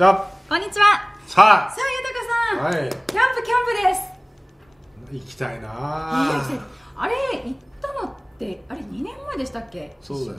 じゃあ。こんにちは。さあ。さあ豊さん、はい。キャンプキャンプです。行きたいな。ああれ行ったのってあれ2年前でしたっけ？そうだよ。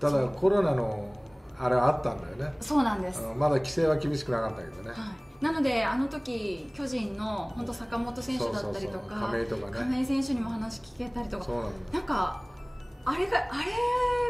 ただコロナのあれはあったんだよね。そうなんです、まだ規制は厳しくなかったけどね。はい、なのであの時巨人の本当坂本選手だったりとか亀井とかね。亀井選手にも話聞けたりとか。そうなんだなんかあれがあれ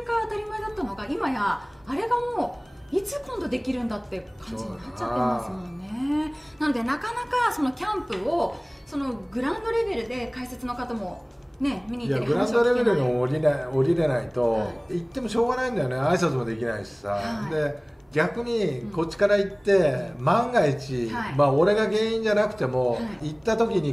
が当たり前だったのが今やあれがもういつ今度できるんだって感じになっちゃってますもんね。なのでなかなかそのキャンプをそのグラウンドレベルで解説の方もね見にい行ってるやグラウンドレベルに降りない降りれないと、は行ってもしょうがないんだよね。挨拶もできないしさ、はいで逆にこっちから行って、万が一、はいまあ俺が原因じゃなくても、行った時に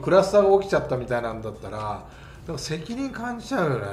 クラスターが起きちゃったみたいなんだったらなんか責任感じちゃうよね。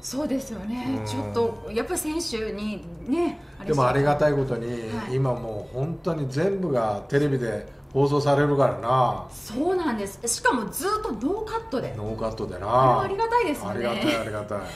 そうですよね。うん。ちょっとやっぱり選手にねでもありがたいいことに、はい。今もう本当に全部がテレビで放送されるからな。そうなんです。しかもずっとノーカットで。ノーカットでな。ありがたいですよね。ありがたいありがたい。なので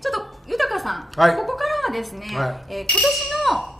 ちょっと豊さん、はい。ここからはですね、はい。えー今年の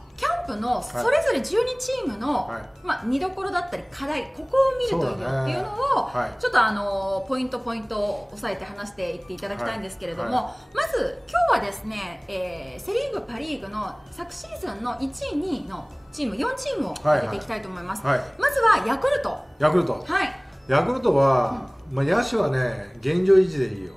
キャンプのそれぞれ12チームの、はい。まあ、見どころだったり課題ここを見るというそうだね。っていうのを、はい。ちょっとあのポイントポイントを押さえて話していっていただきたいんですけれども、はまず今日はですね、えーセ・リーグ、パ・リーグの昨シーズンの1位、2位のチーム4チームを挙げていきたいと思います、はい。まずはヤクルト。ヤクルト。はい。ヤクルトは、まあ、野手はね現状維持でいいよ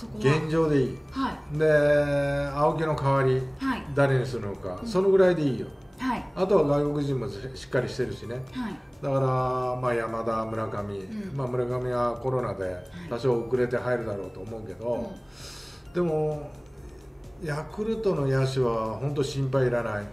そこは。現状でいい。はい。で青木の代わりはい。誰にするのか、そのぐらいでいいよ。はい。あとは外国人もししっかりしてるしね。はい。だから、まあ、山田、村上、ん。まあ、村上はコロナで多少遅れて入るだろうと思うけど、でもヤクルトの野手は本当心配いらない。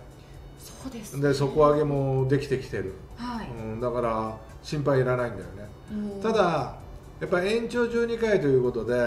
そうですで底上げもできてきてる、はい。うん、だから心配いらないんだよね。ただやっぱり延長12回ということで、い。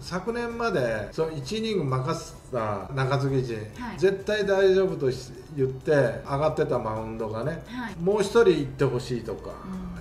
昨年までその1イニング任せた中継ぎ陣、はい。絶対大丈夫とし言って上がってたマウンドがね、はい。もう一人行ってほしいとか、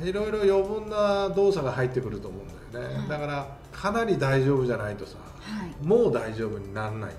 ういろいろ余分な動作が入ってくると思うんだよね、はい。だからかなり大丈夫じゃないとさはい。もう大丈夫にならない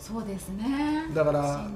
そうですね。とだから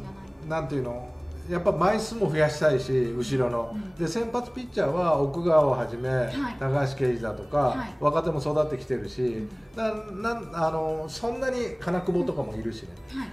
なんていうの？やっぱ枚数も増やしたいし後ろの、うん。で先発ピッチャーは奥川をはじめ、い。高橋奎二だとか、はい。若手も育ってきてるし、ん。ななんあのそんなに金久保とかもいるしね、はい。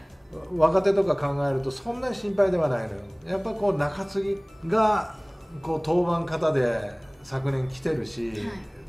若手とか考えるとそんなに心配ではないのよ。やっぱこう中継ぎがこう登板方で昨年来てるし、はい。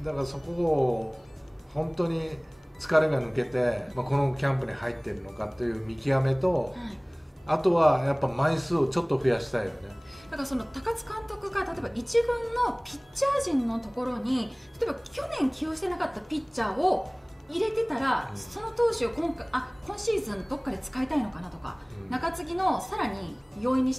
だからそこを本当に疲れが抜けて、まあ、このキャンプに入ってるのかっていう見極めと、はいあとはやっぱ枚数をちょっと増やしたいよね。だからその高津監督が例えば一軍のピッチャー陣のところに例えば去年起用してなかったピッチャーを入れてたら、うん。その投手を今回あ今シーズンどっかで使いたいのかなとか、うん。中継ぎのさらに要因にし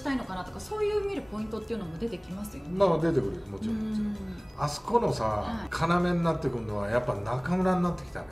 たいのかなとかそういう見るポイントっていうのも出てきますよね。まあ出てくるよ。もちろんうん。あそこのさ、はい。要になってくるのはやっぱ中村になってきたね。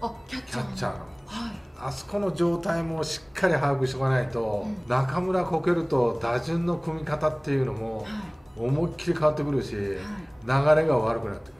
あキャッチャーの。キャッチャーの。はいあそこの状態もしっかり把握しておかないと、うん。中村こけると打順の組み方っていうのもはい。思いっきり変わってくるし、はい。流れが悪くなってくる。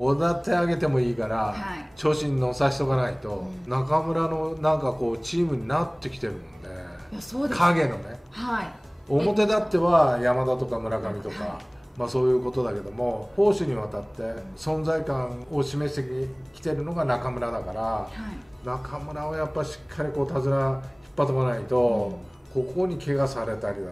うん。おだてあげてもいいから、はい。調子に乗させておかないと、うん。中村のなんかこうチームになってきてるもんね。影のね。はい。表だっては山田とか村上とか、はいまあ、そういうことだけども攻守にわたって存在感を示してきてるのが中村だからはい。中村をやっぱしっかりこう手綱引っ張っておかないと、ここに怪我されたりだ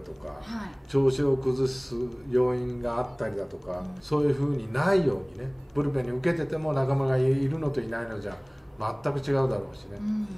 とか、はい。調子を崩す要因があったりだとか、うん。そういうふうにないようにねブルペンに受けてても仲間がいるのといないのじゃ全く違うだろうしね、うん。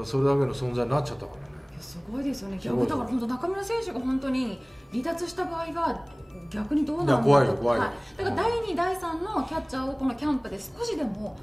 らそれだけの存在になっちゃったからねすごいですよね。逆だから本当中村選手が本当に離脱した場合が逆にどうなるのかいや怖いよ怖いよ。だから第2第3のキャッチャーをこのキャンプで少しでも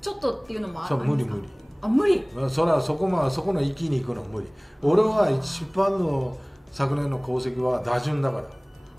ちょっとっていうのもあそうありますか？無理。無理あ無理？まあそれはそこまでそこの域に行くのは無理。俺は一番の昨年の功績は打順だから。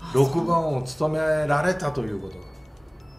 あ6番を務められたということ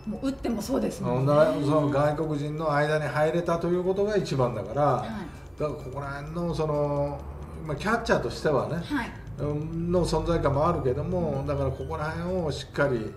もう打ってもそうですもんね。がその外国人の間に入れたということが一番だから、はい。だからここら辺のその、まあ、キャッチャーとしてはね、はい。うんの存在感もあるけども、だからここら辺をしっかりうん。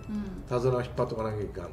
手綱を引っ張っておかなきゃいかんという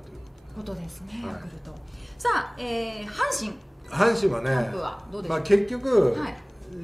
ことですね。はいヤクルト。さあ、えー、阪神阪神はね。まあ、結局、はい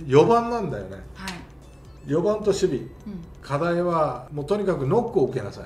4番なんだよねはい。4番と守備うん課題はもうとにかくノックを受けなさい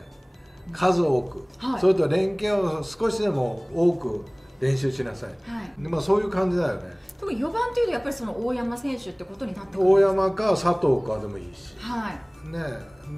数多く、はいそれと連携を少しでも多く練習しなさい。はい。でまあ、そういう感じだよね。特に4番というとやっぱりその大山選手ってことになってくる大山か佐藤かでもいいし。はい。ね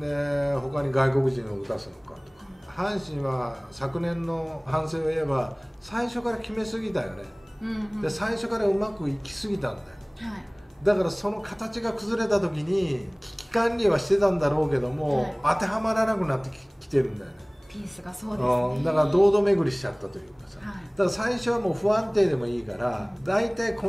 で他に外国人を打たすのかとか。阪神は昨年の反省を言えば最初から決めすぎたよね、うんうん。で最初からうまくいきすぎたんだよ。はい。だからその形が崩れた時に危機管理はしてたんだろうけども、当てはまらなくなってききてるんだよねピースがそうですね。うんだから堂々巡りしちゃったというかさ、はい。だから最初はもう不安定でもいいから大体こ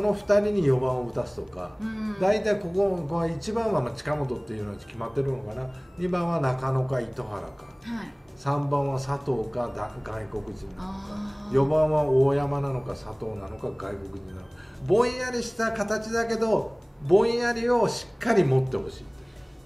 の2人に4番を打たすとか、うん。大体ここここは1番はまあ近本っていうのは決まってるのかな。2番は中野か糸原か。はい。3番は佐藤かだ外国人なのか。あー。4番は大山なのか佐藤なのか外国人なのか。ぼんやりした形だけどぼんやりをしっかり持ってほしい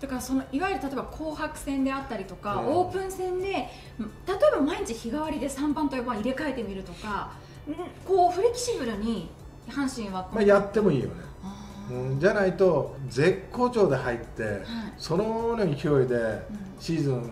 だからそのいわゆる例えば紅白戦であったりとか、うん。オープン戦で例えば毎日日替わりで3番と4番入れ替えてみるとかんこうフレキシブルに阪神はまあ、やってもいいよね、うん、じゃないと絶好調で入って、はい。その勢いでシーズン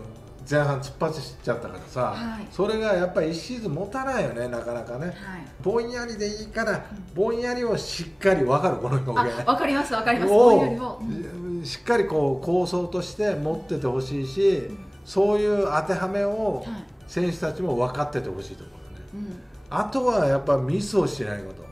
前半突っ走っちゃったからさ、はい。それがやっぱり1シーズン持たないよねなかなかね。はい。ぼんやりでいいからぼんやりをしっかり分かるこの表あ現わかりますわかります。をぼんやりを、うんしっかりこう構想として持っててほしいしそういう当てはめをはい選手たちも分かっててほしいと思うよね。うん。あとはやっぱミスをしないこと。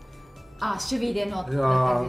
あ守備でのいやあ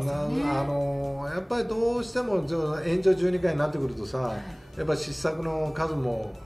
のーやっぱりどうしても延長12回になってくるとさ、はい。やっぱ失策の数も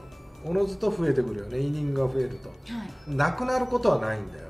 おのずと増えてくるよね。イニングが増えると。はい。なくなることはないんだよ、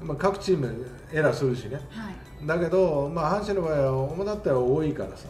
うん。まあ、各チームエラーするしね。はい。だけど、まあ、阪神の場合は主だったら多いからさ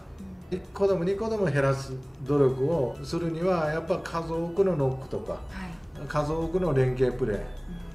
1個でも2個でも減らす努力をするにはやっぱ数多くのノックとかはい。数多くの連携プレ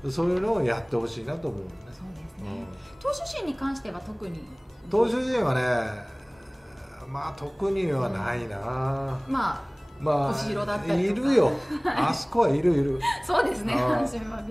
ーそういうのをやってほしいなと思うよね、そうですね。うん。投手陣に関しては特に？投手陣はねまあ特にはないな、まま後ろだったありとか。いるよ。あそこはいるいる。あそうですね。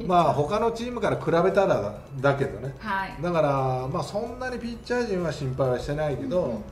まあ他のチームから比べたらだだけどね。はい。だからまあそんなにピッチャー陣は心配はしてないけど、うんうん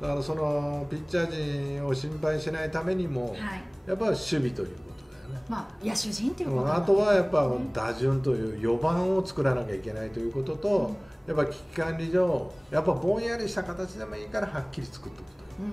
だからそのピッチャー陣を心配しないためにも、はい。やっぱり守備ということだよね。まあ野手陣ということうんあとはやっぱ打順という4番を作らなきゃいけないということと、やっぱ危機管理上やっぱぼんやりした形でもいいからはっきり作っておくと。いう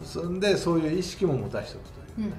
うん。そんでそういう意識も持たしておくという、うんうん。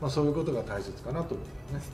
まあ、そういうことが大切かなと思うよね、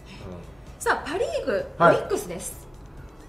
さあパ・リーグオはい。リックスです。うん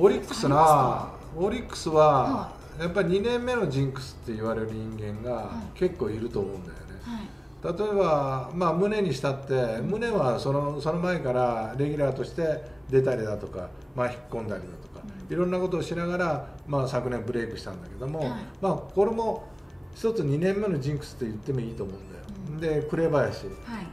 オリックスあなオリックスははやっぱり2年目のジンクスって言われる人間がい。結構いると思うんだよね、はい。例えば、まあ、宗にしたって宗はそのその前からレギュラーとして出たりだとか、まあ、引っ込んだりだとか、うん。いろんなことをしながら、まあ、昨年ブレイクしたんだけども、はい。まあ、これも一つ2年目のジンクスって言ってもいいと思うんだよ、で紅林はい。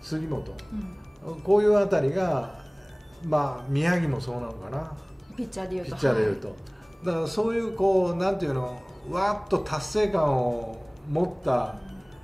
杉本。うん。こういうあたりが、まあ、宮城もそうなのかな。ピッチャーでいうと。ピッチャーでいうと、だからそういうこうなんていうのわーっと達成感を持った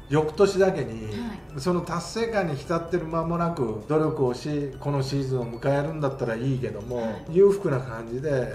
翌年だけに、はい。その達成感に浸ってる間もなく努力をしこのシーズンを迎えるんだったらいいけども、はい。裕福な感じではい。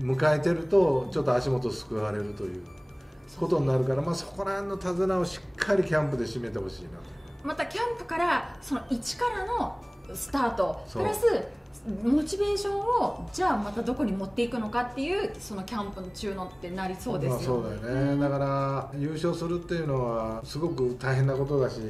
迎えてるとちょっと足元すくわれるということになるから、まあ、そこら辺の手綱をしっかりキャンプで締めてほしいなと。またキャンプからその1からのスタート。プラスモチベーションをじゃあまたどこに持っていくのかっていうそのキャンプ中のってなりそうですよまあ、そうだよね、だから優勝するっていうのはすごく大変なことだし、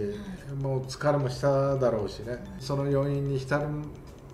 もう疲れもしただろうしね、その余韻に浸る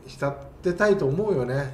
浸ってたいと思うよね、だか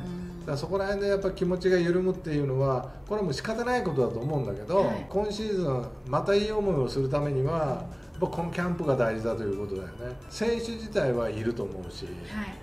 らそこら辺でやっぱ気持ちが緩むっていうのはこれはもう仕方ないことだと思うんだけど、はい。今シーズンまたいい思いをするためにはやっぱこのキャンプが大事だということだよね。選手自体はいると思うし、はい。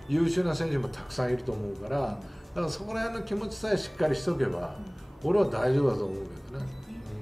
優秀な選手もたくさんいると思うからだからそこら辺の気持ちさえしっかりしとけば、俺は大丈夫だと思うけどね。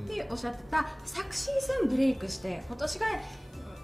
っておっしゃってた昨シーズンブレイクして今年が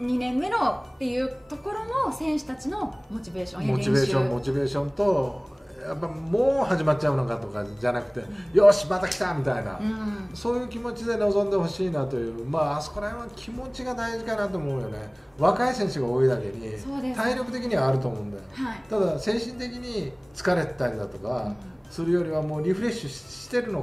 2年目のっていうところの選手たちのモチベーションやモチベーション練習モチベーションとやっぱもう始まっちゃうのかとかじゃなくて、よしまた来たみたいな、うん。そういう気持ちで臨んでほしいなというまああそこら辺は気持ちが大事かなと思うよね。若い選手が多いだけに体力的にはあると思うんだよ。はい。ただ精神的に疲れたりだとかするよりはもうリフレッシュしてるの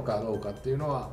かどうかっていうのは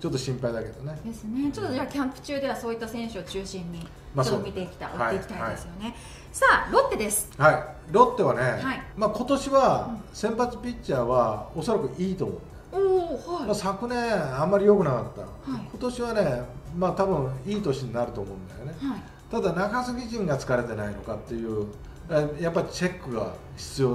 ちょっと心配だけどね。ですね。ちょっとじゃあキャンプ中ではそういった選手を中心にまあちょっと見ていきたい、そう追っていきたいですよね、さあロッテです。はい。ロッテはね、はい。まあ、今年は先発ピッチャーはおそらくいいと思う。おおはい、まあ、昨年あんまり良くなかった、はい。今年はねまあ多分いい年になると思うんだよね。はい。ただ中継ぎ陣が疲れてないのかっていうえやっぱりチェックが必要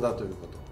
だということ。はい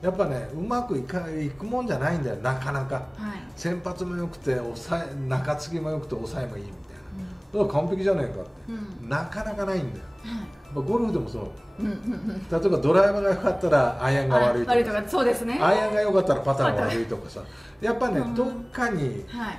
やっぱねうまくいかいくもんじゃないんだよなかなか。はい。先発も良くて抑え中継ぎも良くて抑えもいいみたいな。だから完璧じゃねえかって、うん。なかなかないんだよ、はい。まあ、ゴルフでもそう。うんうんうん。例えばドライバーが良かったらアイアンが悪いとか悪いとかそうですね。アイアンが良かったらパターンが悪いとかさ。やっぱね、うん。どっかにはい。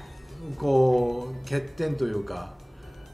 こう欠点というか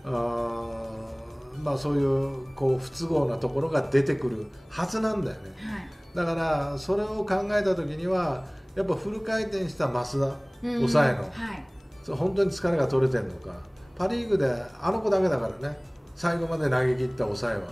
あーまあそういうこう不都合なところが出てくるはずなんだよね。はいだからそれを考えた時にはやっぱフル回転した増田うん。抑えの。はい。本当に疲れが取れてるのか。パ・リーグであの子だけだからね。最後まで投げ切った抑えは。は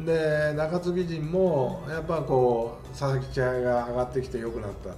い。で中継ぎ陣もやっぱこう佐々木千早が上がってきて良くなった。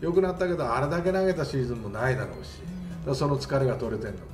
良くなったけどあれだけ投げたシーズンもないだろうし。だからその疲れが取れてるのか。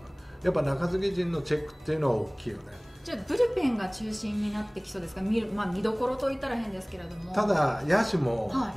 やっぱ中継ぎ陣のチェックっていうのは大きいよねじゃあブルペンが中心になってきそうですか？見る、まあ、見どころと言ったら変ですけれども。ただ野手も、は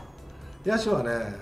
い。野手はね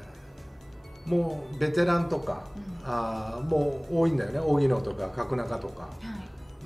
もうベテランとか、うん。あーもう多いんだよね。荻野とか角中とか。は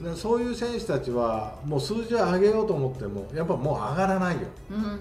い。でそういう選手たちはもう数字を上げようと思ってもやっぱもう上がらないよ。うん。はい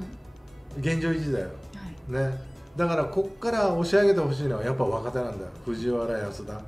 現状維持だよ。ね。だからこっから押し上げてほしいのはやっぱ若手なんだよ。藤原安田はい。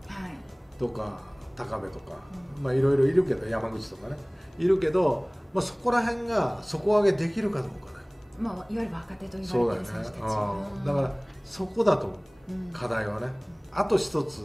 とか高部とか、うん。まあいろいろいるけど山口とかねいるけど、まあ、そこら辺が底上げできるかどうかねまあ、いわゆる若手と言われてる選手たちうん。だからそこだと思う。うん課題はね。あと一つ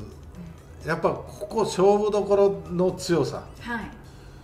やっぱここ勝負どころの強さ、はい。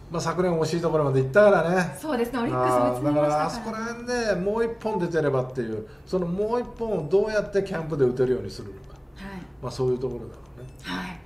まあ、昨年惜しいところまで行ったからね。そうですね。オリックスあーだから。あそこら辺でもう一本出てればっていうそのもう一本をどうやってキャンプで打てるようにするのか、はい。まあ、そういうところだろうね、はい。うん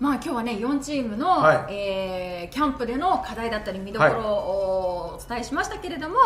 まあ今日はね4チームの、はい。えーキャンプでの課題だったり見どころをお伝えしましたけれども、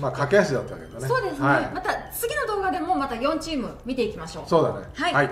まあ駆け足だったけどね。そうですね、はい。また次の動画でもまた4チーム見ていきましょう。そうだね。はい。はい